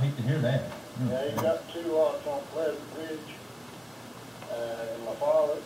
hate to hear that. Yeah, he's got two lots on Pleasant Ridge, uh, in LaFollette,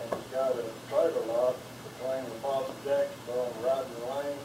and he's got a trailer lot between LaFollette Jacksonville and Rodney Lane,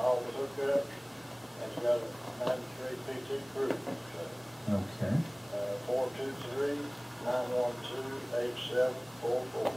all the hookups, and he's got a ninety-three PT Cruise, so, Okay. uh, four two three, nine one two, eight seven four four.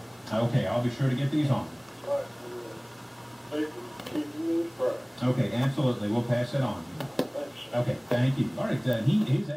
Okay, I'll be sure to get these on. Right, uh, people keep you in prayer. Okay, absolutely. We'll pass it on. Okay, thank you. All right, uh, he, his.